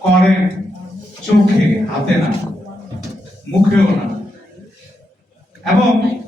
করেন চোখে, হাতে না, মুখেও না। এবং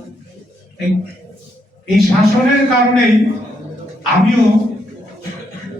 এই- শাসনের কারণেই আমিও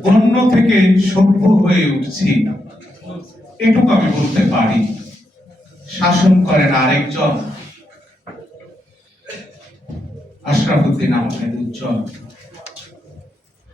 অন্য থেকে সভ্য হয়ে উঠছি। এটুকু আমি বলতে পারি। শাসন করেন আরেকজন। আশরাফুদ্দিন আহমেদ উজ্জ্বল।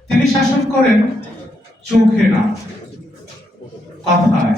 তিনি শাসন করেন চোখে না। কথায়।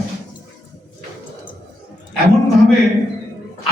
এমন ভাবে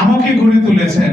আমাকে গড়ে তুলেছেন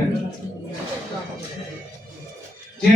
যে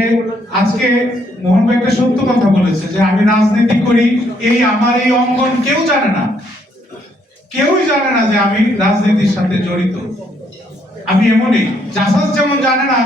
আজকে মোহন ভাই একটা সত্য কথা বলেছে যে আমি রাজনীতি করি, এই আমার এই অঙ্গন কেউ জানে না। কেউই জানে না যে আমি রাজনীতির সাথে জড়িত। আমি এমনই, জাসাস যেমন জানে না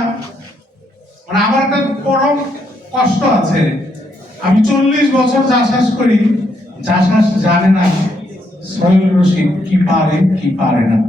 মানে আমার একটা পরম কষ্ট আছে। আমি চল্লিশ বছর চাষাস করি চাষাস জানে না। সোহেল রশিদ কি পারে কি পারে না।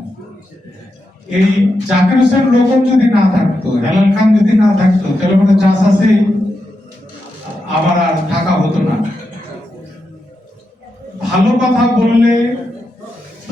এই জাকির হোসেন যদি না থাকতো, হেলাল খান যদি না থাকতো, তাহলে মানে চাষাসে আমার আর থাকা হতো না। ভালো কথা বললে,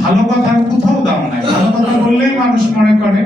ভালো কথার কোথাও দাম নাই। ভালো কথা বললেই মানুষ মনে করে,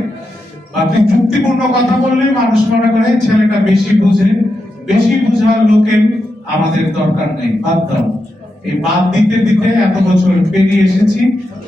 বা আপনি যুক্তিপূর্ণ কথা বললেই মানুষ মনে করে, ছেলেটা বেশি বুঝে, বেশি বুঝার লোকের আমাদের দরকার নেই, বাদ দাও। এই বাদ দিতে দিতে এত বছর পেরিয়ে এসেছি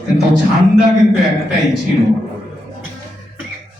কিন্তু ঝান্ডা কিন্তু একটাই ছিল।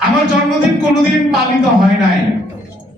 আমার জন্মদিন কোনোদিন পালিত হয় নাই,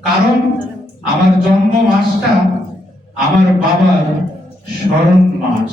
কারণ আমার জন্ম মাসটা আমার বাবার স্মরণ মাস।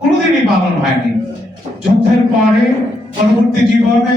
কোনোদিনই পালন হয়নি। যুদ্ধের পরে, পরবর্তী জীবনে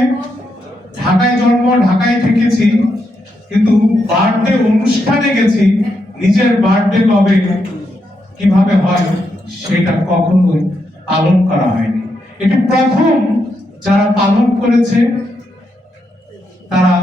ঢাকায় জন্ম, ঢাকায় থেকেছি, কিন্তু বার্থডে অনুষ্ঠানে গেছি, নিজের বার্থডে কবে কীভাবে হয় সেটা কখনোই পালন করা হয়নি। এটি প্রথম যারা পালন করেছে, তারা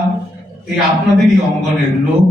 এই আপনাদেরই অঙ্গনের লোক,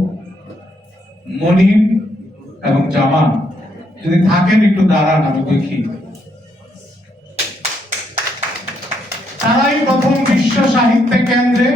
মনির এবং জামান যদি থাকেন একটু দাঁড়ান, আমি দেখি। তারাই প্রথম বিশ্ব সাহিত্য কেন্দ্রে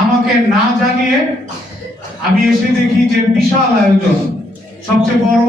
আমাকে না জানিয়ে আমি এসে দেখি যে বিশাল আয়োজন সবচেয়ে বড়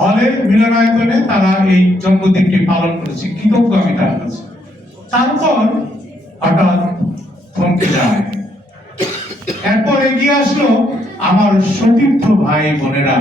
হলের মিলনায়তনে তারা এই জন্মদিনটি পালন করেছে কৃতজ্ঞ আমি তার কাছে তারপর হঠাৎ থমকে যায়। এরপর এগিয়ে আসলো আমার সতীর্থ ভাই বোনেরা।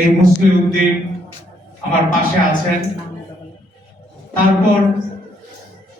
এই মুসলিম উদ্দিন আমার পাশে আছেন। তারপর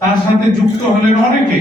তার সাথে যুক্ত হলেন অনেকে।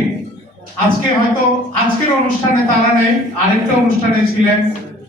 আজকে হয়তো আজকের অনুষ্ঠানে তারা নেই, আরেকটা অনুষ্ঠানে ছিলেন।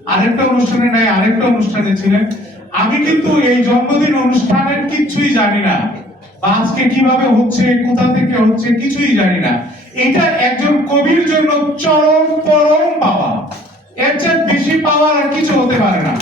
আরেকটা অনুষ্ঠানে নেই, আরেকটা অনুষ্ঠানে ছিলেন। আমি কিন্তু এই জন্মদিন অনুষ্ঠানের কিছুই জানি না। আজকে কীভাবে হচ্ছে, কোথা থেকে হচ্ছে, কিছুই জানি না। এটা একজন কবির জন্য চরম পরম পাওয়া। এর চেয়ে বেশি পাওয়ার আর কিছু হতে পারে না।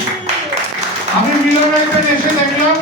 আমি মিলনায়তনে এসে দেখলাম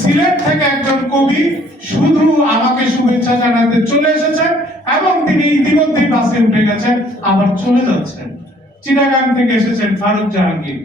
সিলেট থেকে একজন কবি শুধু আমাকে শুভেচ্ছা জানাতে চলে এসেছেন এবং তিনি ইতিমধ্যেই বাসে উঠে গেছেন, আবার চলে যাচ্ছেন। চিটাগাং থেকে এসেছেন ফারুক জাহাঙ্গীর।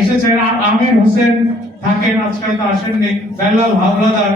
এসেছেন আমির হোসেন থাকেন আজকাল তো আসেননি। বেলাল হাওলাদার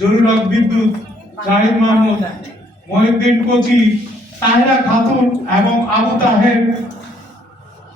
জরুল বিদ্যুৎ জাহিদ মাহমুদ মহিউদ্দিন কোচি তাহেরা খাতুন এবং আবু তাহের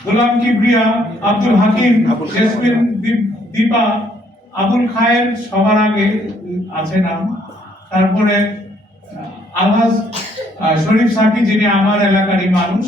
গোলাম কিবরিয়া আব্দুল হাকিম জেসমিন দীপা আবুল খায়ের সবার আগে আছে নাম। তারপরে আলহাজ শরীফ সাকি যিনি আমার এলাকারই মানুষ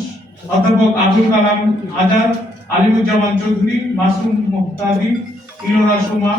অধ্যাপক আবুল কালাম আজাদ, আলিমুজ্জামান চৌধুরী, মাসুম মুক্তাদি ইলোরা সুমা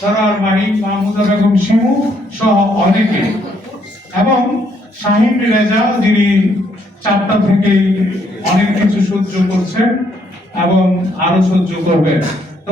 সরার মাহিন মাহমুদা বেগম শিমু সহ অনেকে। এবং শাহিন রেজা, যিনি চারটা থেকে অনেক কিছু সহ্য করছেন এবং আরও সহ্য করবেন।